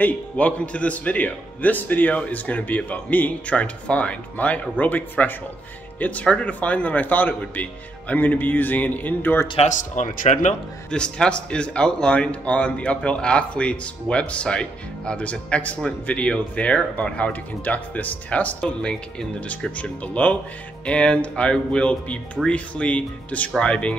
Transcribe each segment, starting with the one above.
Hey, welcome to this video. This video is going to be about me trying to find my aerobic threshold. It's harder to find than I thought it would be. I'm going to be using an indoor test on a treadmill. This test is outlined on the Uphill Athletes website. Uh, there's an excellent video there about how to conduct this test. Link in the description below. And I will be briefly describing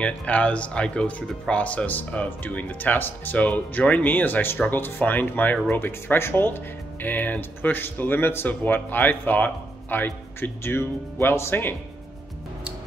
it as I go through the process of doing the test. So join me as I struggle to find my aerobic threshold and push the limits of what I thought I could do while singing.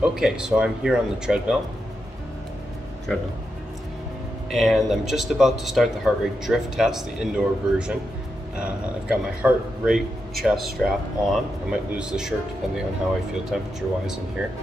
Okay, so I'm here on the treadmill. Treadmill. And I'm just about to start the heart rate drift test, the indoor version. Uh, I've got my heart rate chest strap on. I might lose the shirt depending on how I feel temperature wise in here.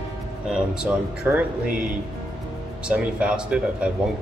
Um, so I'm currently semi-fasted. I've had one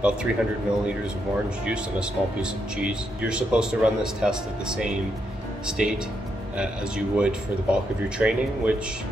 about 300 milliliters of orange juice and a small piece of cheese. You're supposed to run this test at the same state uh, as you would for the bulk of your training, which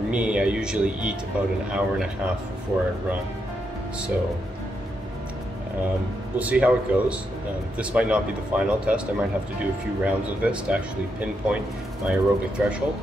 for me, I usually eat about an hour and a half before I run. So um, we'll see how it goes. Um, this might not be the final test. I might have to do a few rounds of this to actually pinpoint my aerobic threshold.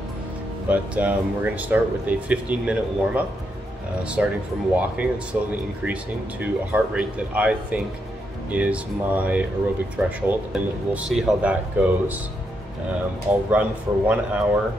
But um, we're going to start with a 15 minute warm up, uh, starting from walking and slowly increasing to a heart rate that I think is my aerobic threshold. And we'll see how that goes. Um, I'll run for one hour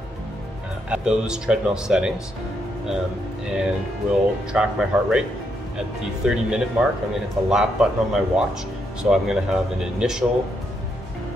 uh, at those treadmill settings um, and will track my heart rate. At the 30 minute mark, I'm gonna hit the lap button on my watch. So I'm gonna have an initial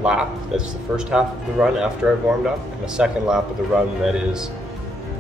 lap, that's the first half of the run after I've warmed up, and a second lap of the run that is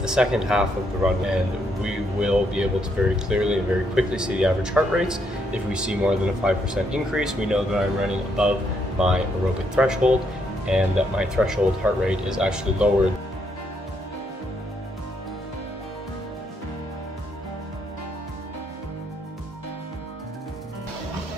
the second half of the run and we will be able to very clearly and very quickly see the average heart rates. If we see more than a 5% increase, we know that I'm running above my aerobic threshold and that my threshold heart rate is actually lower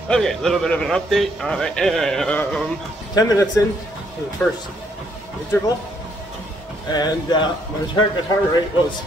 Okay, a little bit of an update. I am 10 minutes in to the first interval, and uh, my target heart rate was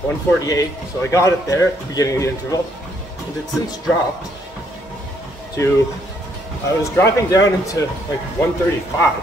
148, so I got it there at the beginning of the interval, and it's since dropped to, I was dropping down into like 135.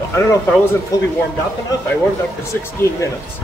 I don't know if I wasn't fully warmed up enough. I warmed up for 16 minutes.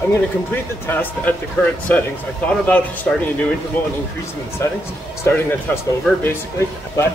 I'm going to complete the test at the current settings. I thought about starting a new interval and increasing the settings, starting the test over basically, but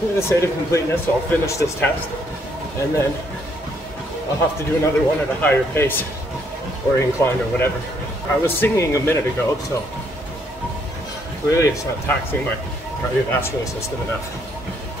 for the sake of completeness, so I'll finish this test and then I'll have to do another one at a higher pace or incline or whatever. I was singing a minute ago, so clearly it's not taxing my cardiovascular system enough.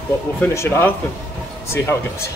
But we'll finish it off and see how it goes.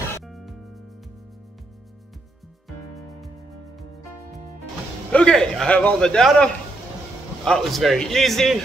I have all the data. That was very easy,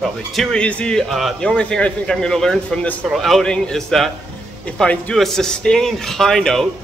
probably too easy. Uh, the only thing I think I'm gonna learn from this little outing is that if I do a sustained high note,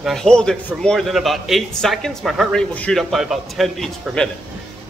and I hold it for more than about eight seconds, my heart rate will shoot up by about 10 beats per minute.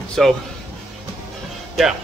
So, yeah,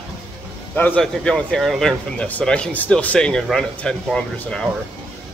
that was I think the only thing I'm gonna learn from this, that I can still sing and run at 10 kilometers an hour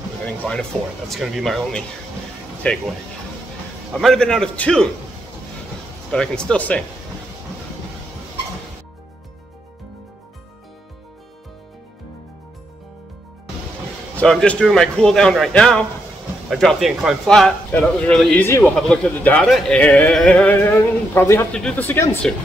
with an incline of four. That's gonna be my only takeaway. I might have been out of tune, but I can still sing. So I'm just doing my cool down right now. I dropped the incline flat. Yeah, that was really easy. We'll have a look at the data and probably have to do this again soon.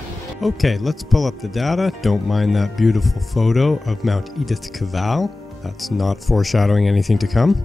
Okay, let's pull up the data. Don't mind that beautiful photo of Mount Edith Cavell. That's not foreshadowing anything to come.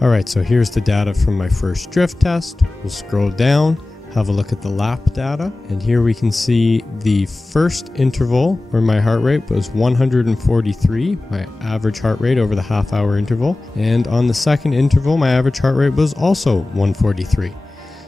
Alright, so here's the data from my first drift test. We'll scroll down, have a look at the lap data, and here we can see the first interval where my heart rate was 143, my average heart rate over the half hour interval, and on the second interval my average heart rate was also 143.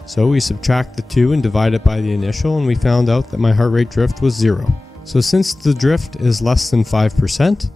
So we subtract the two and divide it by the initial and we found out that my heart rate drift was zero. So since the drift is less than 5%,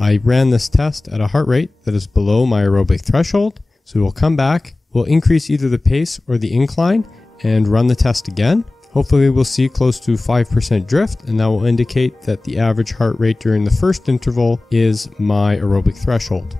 I ran this test at a heart rate that is below my aerobic threshold. So we'll come back, we'll increase either the pace or the incline and run the test again. Hopefully we'll see close to 5% drift and that will indicate that the average heart rate during the first interval is my aerobic threshold.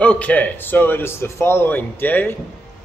Okay, so it is the following day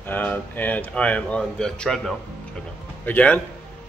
uh, and I am on the treadmill. treadmill. Again,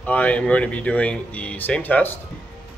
I am going to be doing the same test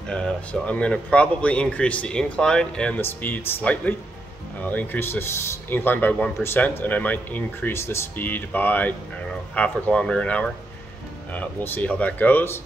Uh, so I'm gonna probably increase the incline and the speed slightly. I'll increase this incline by 1% and I might increase the speed by, I don't know, half a kilometer an hour. Uh, we'll see how that goes.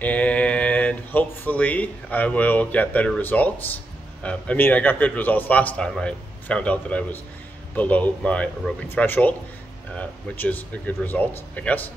And hopefully I will get better results. Uh, I mean, I got good results last time. I found out that I was below my aerobic threshold, uh, which is a good result, I guess.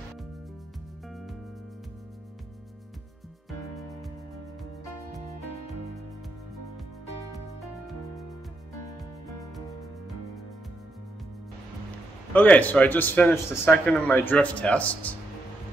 Okay, so I just finished the second of my drift tests.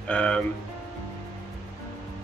Um,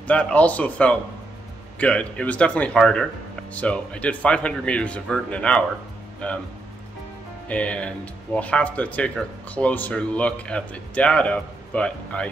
that also felt good. It was definitely harder. So I did 500 meters of vert in an hour. Um, and we'll have to take a closer look at the data, but I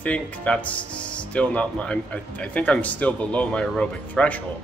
think that's still not my, I, I think I'm still below my aerobic threshold.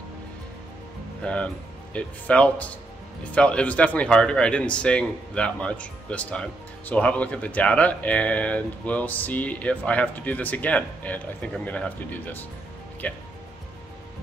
Um, it felt, it felt, it was definitely harder. I didn't sing that much this time. So we'll have a look at the data and we'll see if I have to do this again. And I think I'm gonna have to do this again.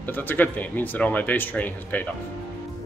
But that's a good thing. It means that all my base training has paid off.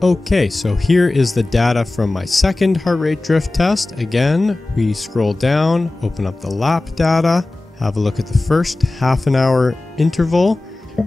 Okay, so here is the data from my second heart rate drift test. Again, we scroll down, open up the lap data, have a look at the first half an hour interval.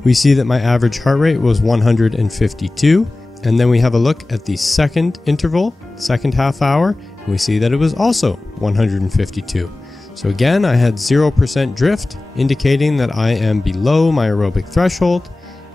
We see that my average heart rate was 152. And then we have a look at the second interval, second half hour, and we see that it was also 152. So again, I had 0% drift, indicating that I am below my aerobic threshold,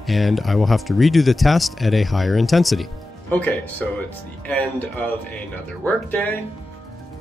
and I will have to redo the test at a higher intensity. Okay, so it's the end of another work day.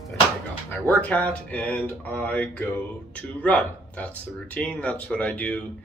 I take off my work hat and I go to run. That's the routine, that's what I do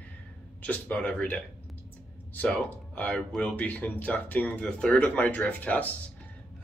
just about every day. So I will be conducting the third of my drift tests.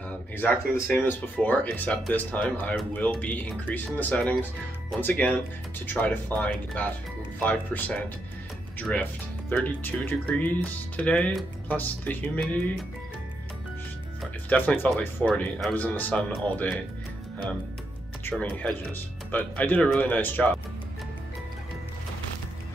Um, exactly the same as before, except this time I will be increasing the settings once again to try to find that 5% drift. 32 degrees today, plus the humidity. It definitely felt like 40. I was in the sun all day um, trimming hedges, but I did a really nice job.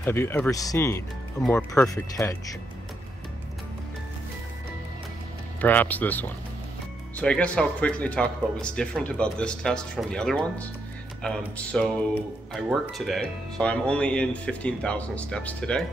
Have you ever seen a more perfect hedge? Perhaps this one. So I guess I'll quickly talk about what's different about this test from the other ones. Um, so I worked today, so I'm only in 15,000 steps today.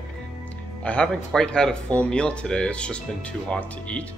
I haven't quite had a full meal today, it's just been too hot to eat.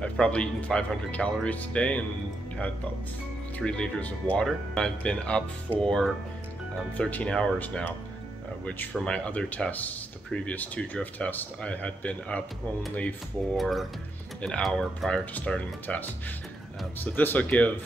I've probably eaten 500 calories today and had about three liters of water. I've been up for um, 13 hours now, uh, which for my other tests, the previous two drift tests, I had been up only for an hour prior to starting the test. Um, so this will give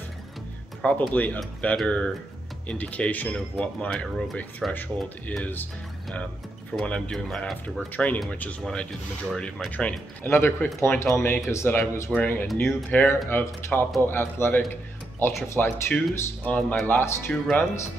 probably a better indication of what my aerobic threshold is um, for when I'm doing my after work training, which is when I do the majority of my training. Another quick point I'll make is that I was wearing a new pair of Topo Athletic Ultrafly 2s on my last two runs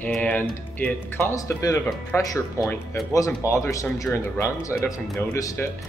and it caused a bit of a pressure point that wasn't bothersome during the runs. I definitely noticed it,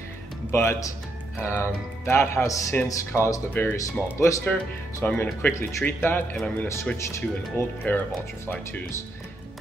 but um, that has since caused a very small blister, so I'm going to quickly treat that and I'm going to switch to an old pair of Ultrafly 2s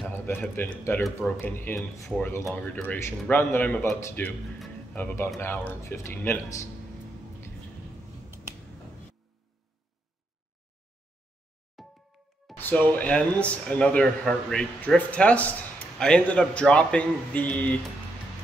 uh, that have been better broken in for the longer duration run that I'm about to do of about an hour and 15 minutes. So ends another heart rate drift test. I ended up dropping the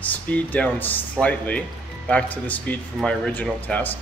speed down slightly back to the speed from my original test,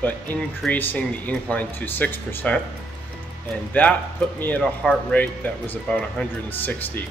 but increasing the incline to 6%. And that put me at a heart rate that was about 160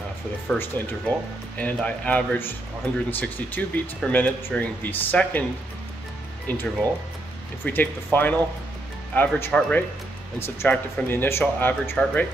uh, for the first interval. And I averaged 162 beats per minute during the second interval. If we take the final average heart rate and subtract it from the initial average heart rate,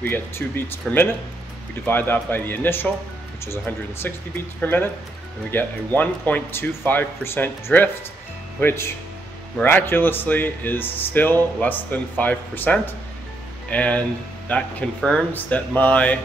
we get two beats per minute. We divide that by the initial, which is 160 beats per minute, and we get a 1.25% drift, which miraculously is still less than 5%. And that confirms that my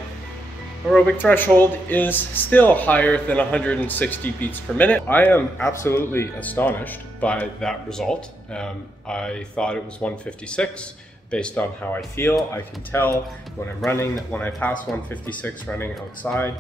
aerobic threshold is still higher than 160 beats per minute. I am absolutely astonished by that result. Um, I thought it was 156 based on how I feel. I can tell when I'm running that when I pass 156 running outside,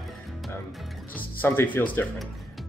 um, just something feels different.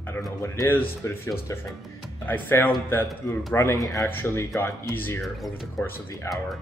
I don't know what it is, but it feels different. I found that running actually got easier over the course of the hour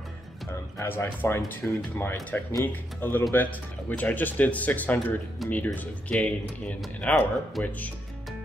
um, as I fine-tuned my technique a little bit, which I just did 600 meters of gain in an hour, which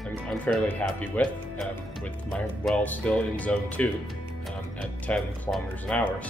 I'm, I'm fairly happy with, um, with my well still in zone two um, at 10 kilometers an hour.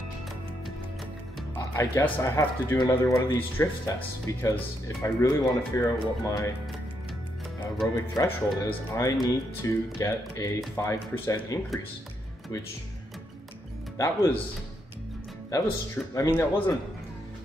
I guess I have to do another one of these drift tests because if I really want to figure out what my aerobic threshold is, I need to get a 5% increase, which that was, that was true. I mean, that wasn't,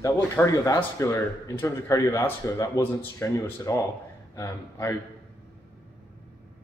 that was cardiovascular, in terms of cardiovascular, that wasn't strenuous at all. Um, I,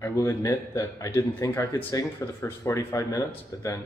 I will admit that I didn't think I could sing for the first 45 minutes, but then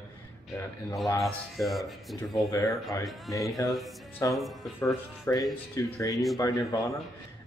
uh, in the last uh, interval there, I may have sung the first phrase to Drain You by Nirvana,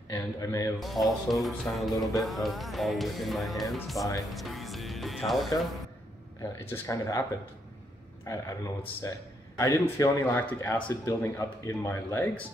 and I may have also sung a little bit of All Within My Hands by Metallica. Uh, it just kind of happened. I, I don't know what to say. I didn't feel any lactic acid building up in my legs.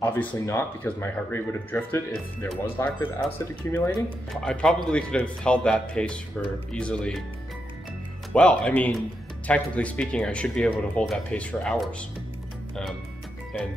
Obviously not, because my heart rate would have drifted if there was lactic acid accumulating. I probably could have held that pace for easily, well, I mean, technically speaking, I should be able to hold that pace for hours. Um, and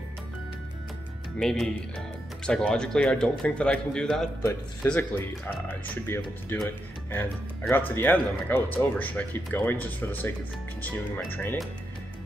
maybe uh, psychologically, I don't think that I can do that, but physically, I should be able to do it. And I got to the end, I'm like, oh, it's over. Should I keep going just for the sake of continuing my training?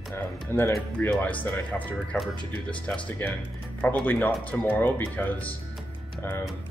Um, and then I realized that I'd have to recover to do this test again. Probably not tomorrow because um,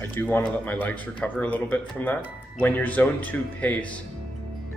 I do want to let my legs recover a little bit from that. When your zone two pace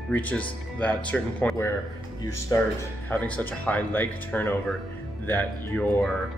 reaches that certain point where you start having such a high leg turnover that your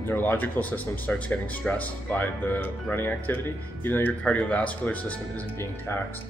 neurological system starts getting stressed by the running activity, even though your cardiovascular system isn't being taxed.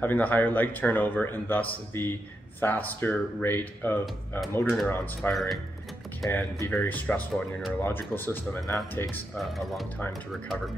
Having the higher leg turnover and thus the faster rate of uh, motor neurons firing can be very stressful on your neurological system and that takes a, a long time to recover.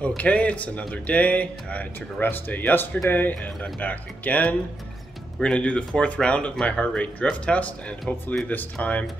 Okay, it's another day. I took a rest day yesterday and I'm back again. We're gonna do the fourth round of my heart rate drift test and hopefully this time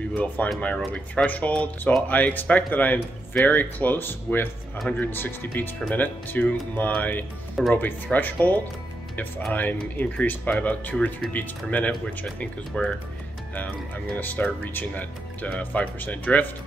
we will find my aerobic threshold. So I expect that I am very close with 160 beats per minute to my aerobic threshold. If I'm increased by about two or three beats per minute, which I think is where um, I'm gonna start reaching that 5% uh, drift.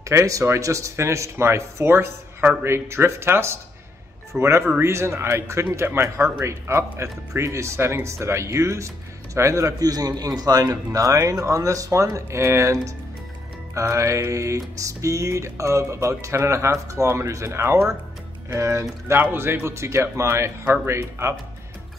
Okay, so I just finished my fourth heart rate drift test. For whatever reason, I couldn't get my heart rate up at the previous settings that I used. So I ended up using an incline of nine on this one and a speed of about 10 and a half kilometers an hour. And that was able to get my heart rate up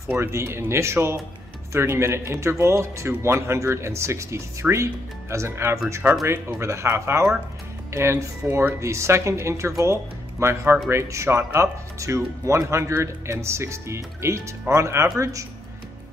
for the initial 30 minute interval to 163 as an average heart rate over the half hour. And for the second interval, my heart rate shot up to 168 on average.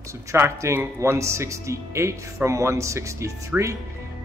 Subtracting 168 from 163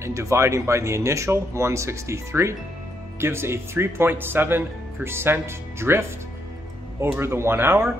and dividing by the initial 163 gives a 3.7% drift over the one hour,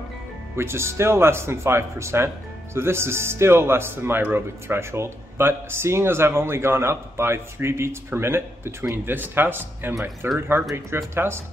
which is still less than 5%. So this is still less than my aerobic threshold. But seeing as I've only gone up by three beats per minute between this test and my third heart rate drift test,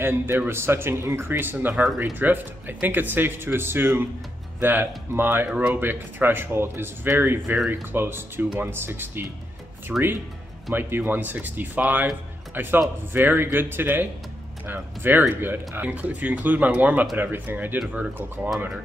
and there was such an increase in the heart rate drift, I think it's safe to assume that my aerobic threshold is very, very close to 163, might be 165. I felt very good today, uh, very good. Uh, if you include my warm up and everything, I did a vertical kilometer,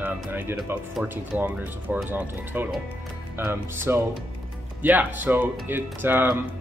um, and I did about 14 kilometers of horizontal total. Um, so yeah, so it um,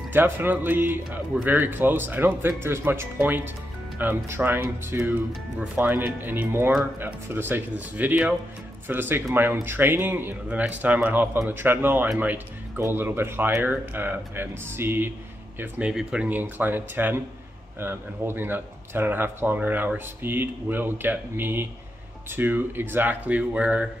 definitely, uh, we're very close. I don't think there's much point um, trying to refine it anymore uh, for the sake of this video. for the sake of my own training, you know, the next time I hop on the treadmill, I might go a little bit higher uh, and see if maybe putting the incline at 10 um, and holding that 10 and a half kilometer an hour speed will get me to exactly where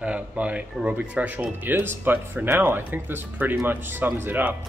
uh, my aerobic threshold is. But for now, I think this pretty much sums it up.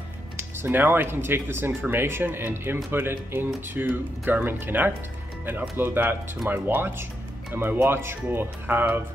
So now I can take this information and input it into Garmin Connect and upload that to my watch. And my watch will have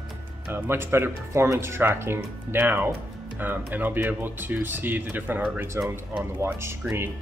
uh, much better performance tracking now, um, and I'll be able to see the different heart rate zones on the watch screen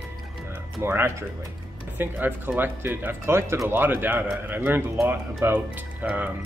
uh, more accurately. I think I've collected, I've collected a lot of data and I learned a lot about um,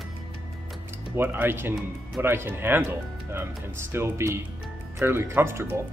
what I can, what I can handle um, and still be fairly comfortable.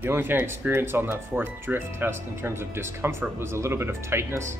The only thing I experienced on that fourth drift test in terms of discomfort was a little bit of tightness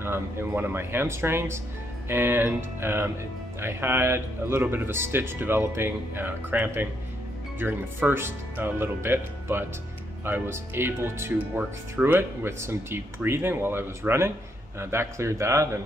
um, in one of my hamstrings and um, it, I had a little bit of a stitch developing, uh, cramping during the first uh, little bit, but I was able to work through it with some deep breathing while I was running. Uh, that cleared that, and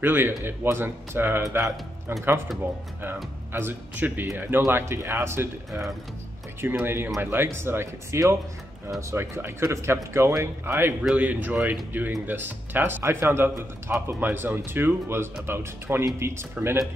really it wasn't uh, that uncomfortable um, as it should be. No lactic acid um, accumulating in my legs that I could feel. Uh, so I, I, could have kept going. I really enjoyed doing this test. I found out that the top of my zone 2 was about 20 beats per minute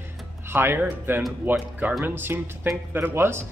higher than what Garmin seemed to think that it was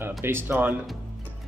uh, based on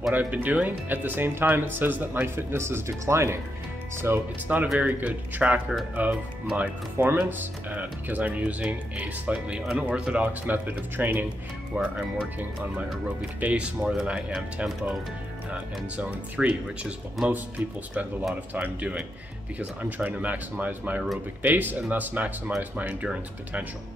what I've been doing. At the same time, it says that my fitness is declining. So it's not a very good tracker of my performance uh, because I'm using a slightly unorthodox method of training where I'm working on my aerobic base more than I am tempo uh, and zone three, which is what most people spend a lot of time doing because I'm trying to maximize my aerobic base and thus maximize my endurance potential.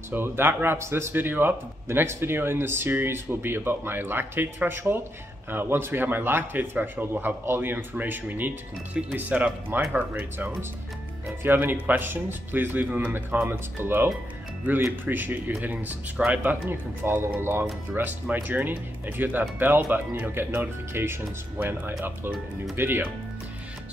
So that wraps this video up. The next video in this series will be about my lactate threshold. Uh, once we have my lactate threshold, we'll have all the information we need to completely set up my heart rate zones. Uh, if you have any questions, please leave them in the comments below. Really appreciate you hitting the subscribe button. You can follow along with the rest of my journey. And if you hit that bell button, you'll get notifications when I upload a new video.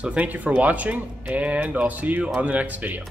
So thank you for watching and I'll see you on the next video.